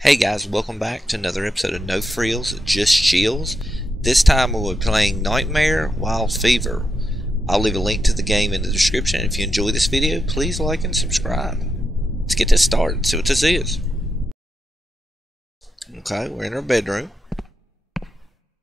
Hey guys, welcome back to another episode of No Frills, Just Chills. This time we'll be playing Nightmare While Fever. I'll leave a link to the game in the description. If you enjoy this video, please like and subscribe. Let's get this started, see what this is. Okay, we're in our bedroom.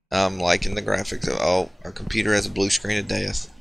I'm liking the graphics. Of, oh, our computer has a blue screen of death.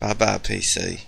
Bye bye, PC.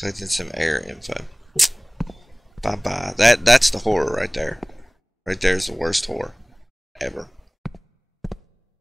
Collecting some air info. Bye bye. That that's the horror right there. Right there's the worst horror ever.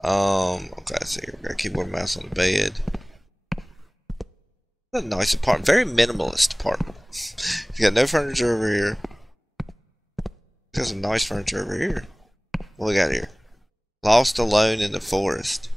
Um. Okay. Let's see. we got keyboard, mouse on the bed. A nice apartment. Very minimalist apartment. you got no furniture over here. Got some nice furniture over here. What we got here? Lost alone in the forest.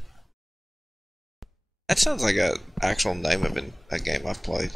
That sounds like a actual name of an, a game I've played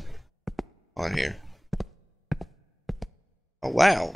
on here. Oh wow.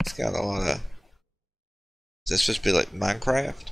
It's got a lot of Is this supposed to be like Minecraft?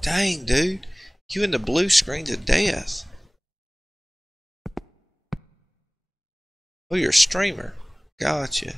Dang dude. You in the blue screen to death. Oh you're a streamer. Gotcha.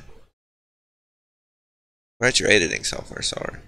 Write your editing software, sorry.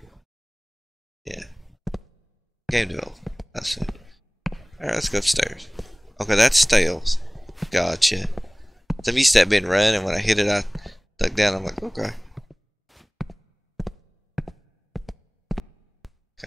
Yeah. Game development. That's it. Alright, let's go upstairs. Okay, that's Stales. Gotcha. To that being run, and when I hit it, I dug down. I'm like. Okay,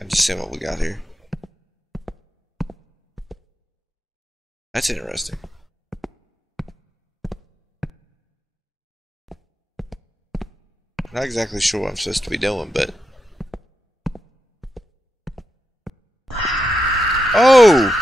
I'm just seeing what we got here. That's interesting. Not exactly sure what I'm supposed to be doing, but... Oh!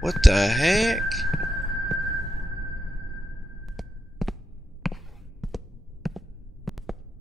What the heck?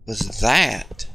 Was that?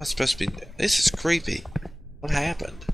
I'm supposed to be. This is creepy. What happened?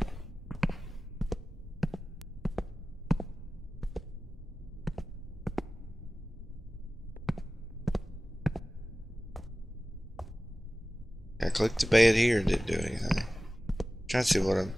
I clicked the bed here and didn't do anything. Trying to see what I'm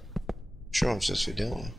sure I'm supposed to be doing.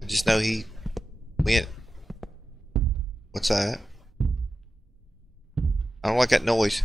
I just know he went. What's that? I don't like that noise.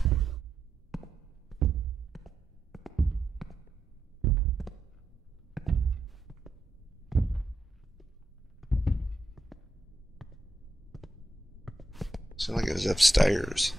Sound like it was upstairs.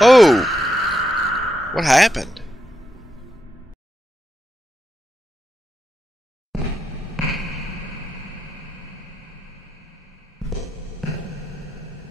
Oh! What happened?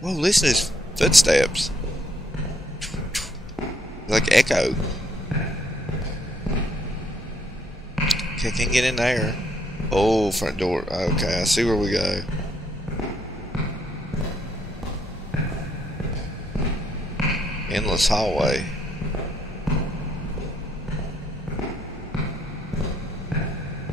Whoa, listen to his footsteps. Like echo. Okay, can't get in there. Oh, front door. Okay, I see where we go. Endless hallway.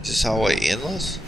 Is this hallway endless?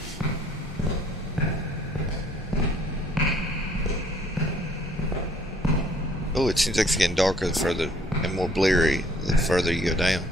Oh, it seems like it's getting darker the further and more bleary the further you go down.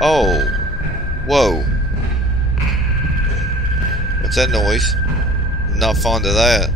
Oh. Whoa. What's that noise? I'm not fond of that.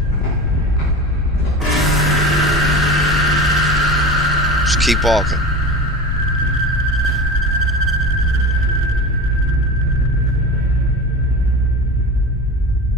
Just keep walking.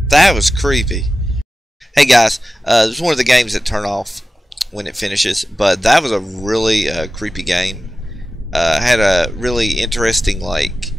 That was creepy. Hey guys, uh, this is one of the games that turn off when it finishes, but that was a really uh, creepy game. Uh, had a really interesting like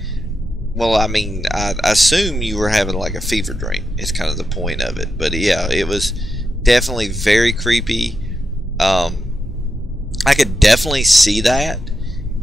well, I mean, I, assume you were having like a fever dream. It's kind of the point of it. But yeah, it was definitely very creepy. Um, I could definitely see that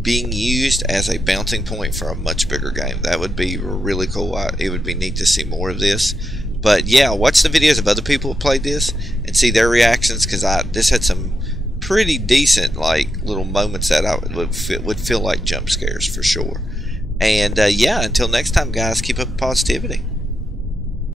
being used as a bouncing point for a much bigger game. That would be really cool. I, it would be neat to see more of this. But yeah, watch the videos of other people who played this and see their reactions because I this had some pretty decent like little moments that I would feel, would feel like jump scares for sure. And uh, yeah, until next time, guys, keep up the positivity.